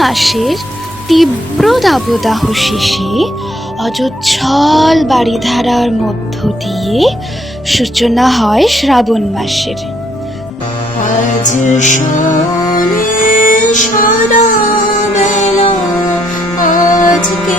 মাসের তীব্র দাবদাহ শেষে অজচ্ছল বাড়িধারার মধ্য দিয়ে সূচনা হয় শ্রাবণ মাসের। আজকে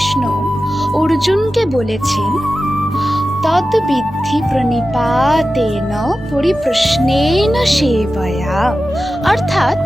শ্রীকৃষ্ণ অর্জুনকে বলেছেন, তদ্বিদ্ধি প্রণিপাতেন পরিপ্রশ্নেন সেবয়া। অর্থাৎ,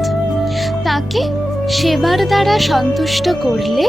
তাকে সেবার দ্বারা সন্তুষ্ট করলে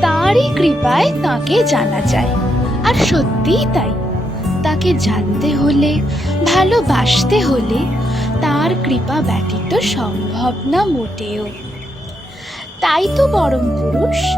তারই কৃপায় তাকে জানা যায়। আর সত্যিই তাই। তাকে জানতে হলে, ভালোবাসতে হলে তার কৃপা ব্যতীত সম্ভব না মোটেও। তাই তো পরম পুরুষ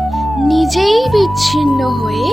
নিজেই বিচ্ছিন্ন হয়ে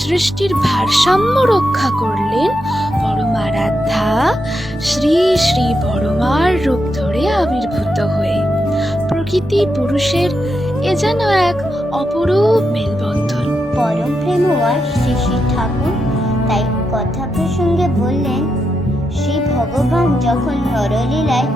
সৃষ্টির ভারসাম্য রক্ষা করলেন পরমারাধ্যা। শ্রী শ্রী পরমার রূপ ধরে আবির্ভূত হয়ে প্রকৃতি পুরুষের এ যেন এক অপরূপ মেলবন্ধন। পরম প্রেমওয়ার শ্রী শ্রী ঠাকুর তাই কথা প্রসঙ্গে বললেন, শ্রী ভগবান যখন নরলীলায়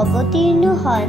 অবতীর্ণ হন,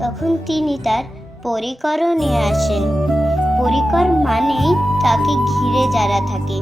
তখন তিনি তার পরিকরণে আসেন। পরিকর মানেই তাকে ঘিরে যারা থাকে।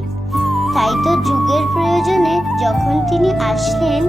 তাই তো যুগের প্রয়োজনে যখন তিনি আসলেন,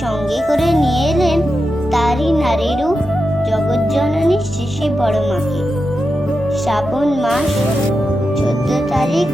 সঙ্গে করে নিয়ে এলেন তারই নারীরূপ জগজ্জননী শ্রী বড় মাকে শ্রাবণ মাস চোদ্দ তারিখ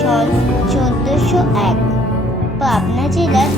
সন চোদ্দশো এক, পাবনা জেলার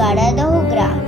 গাড়াদহ গ্রাম।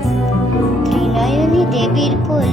ত্রিনয়নী দেবীর কোল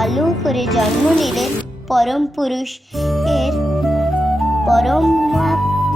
আলো করে জন্ম নিলেন পরম পুরুষ পরম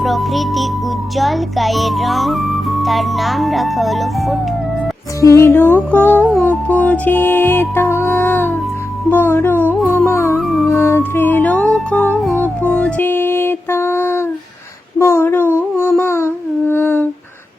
প্রকৃতি উজ্জ্বল গায়ের রং। তার নাম রাখা হলো ফুট। ত্রিলোক পূজিতা বড় মা ত্রিলোক পূজিতা বড় মা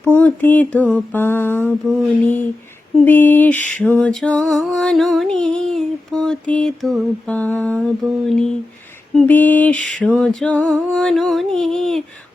পতিত পাবনি বিশ্বজননী পতিত পাবনি। বিশ্বজননী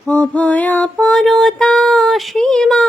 অভয়া পরতা সীমা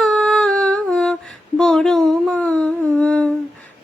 বড় মা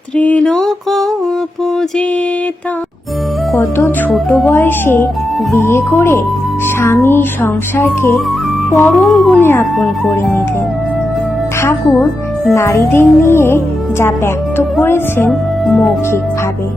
ত্রিলোক পূজিতা কত ছোট বয়সে বিয়ে করে স্বামী সংসারকে পরম গুণে আপন করে নিলেন। ঠাকুর নারীদের নিয়ে যা ব্যক্ত করেছেন মৌখিকভাবে।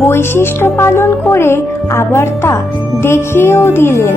বৈশিষ্ট্য পালন করে আবার তা দেখিয়েও দিলেন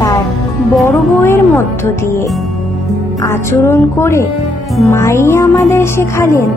তার বড় বউয়ের মধ্য দিয়ে। আচরণ করে মাই আমাদের শেখালেন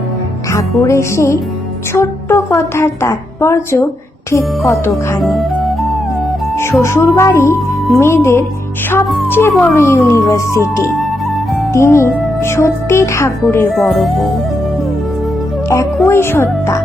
ঠাকুরের সেই ছোট্ট কথার তাৎপর্য ঠিক কতখানি। শ্বশুরবাড়ি মেয়েদের সবচেয়ে বড় ইউনিভার্সিটি, তিনি সত্যি ঠাকুরের বড় বউ। একই সত্তা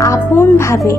আপনভাবে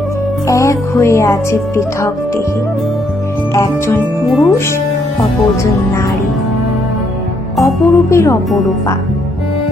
এক হয়ে আছে পৃথক দেহে। একজন পুরুষ, অপরজন নারী। অপরূপের অপরূপা।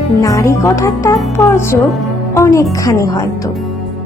নারী কথার তাৎপর্য অনেকখানি হয়তো।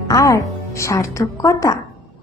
আর সার্থকতা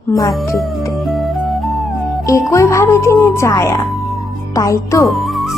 মাতৃত্বে একইভাবে তিনি জায়া। তাই তো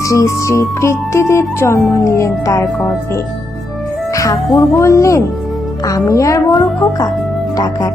শ্রী শ্রী পৃথ্বীদেব জন্ম নিলেন তার গর্ভে। ঠাকুর বললেন, আমি আর বড় খোকা? টাকার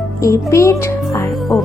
পেট আর ও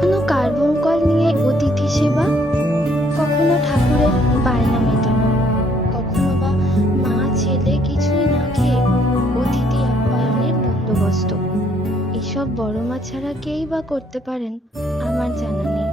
কোনো কার্বন কল নিয়ে অতিথি সেবা? কখনো ঠাকুরের বায়না মেটানো? কখনো বা মা, ছেলে কিছুই না খেয়ে অতিথি আপ্যায়নের বন্দোবস্ত? এসব বড় মা ছাড়া কেই বা করতে পারেন? আমার জানা নেই।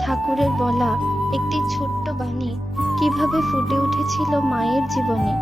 ঠাকুরের বলা একটি ছোট্ট বাণী কীভাবে ফুটে উঠেছিল মায়ের জীবনে?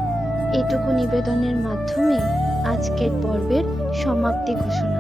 এটুকু নিবেদনের মাধ্যমে আজকের পর্বের সমাপ্তি ঘোষণা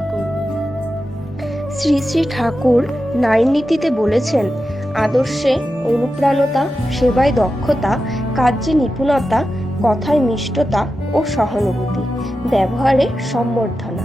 শ্রী শ্রী ঠাকুর নারী নীতিতে বলেছেন, আদর্শে অনুপ্রাণতা, সেবায় দক্ষতা, কার্যে নিপুণতা, কথায় মিষ্টতা ও সহানুভূতি, ব্যবহারে সম্বর্ধনা।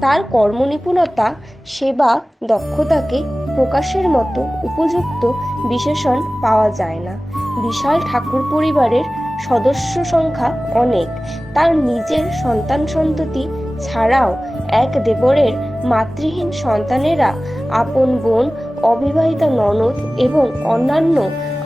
তার কর্মনিপুণতা, সেবা, দক্ষতাকে প্রকাশের মতো উপযুক্ত বিশেষণ পাওয়া যায় না। বিশাল ঠাকুর পরিবারের সদস্য সংখ্যা অনেক। তার নিজের সন্তান সন্ততি ছাড়াও এক দেবরের মাতৃহীন সন্তানেরা আপন বোন, অবিবাহিতা ননদ এবং অন্যান্য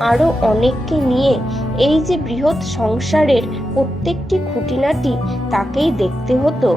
আরও অনেককে নিয়ে এই যে বৃহৎ সংসারের প্রত্যেকটি খুঁটিনাটি তাকেই দেখতে হতো।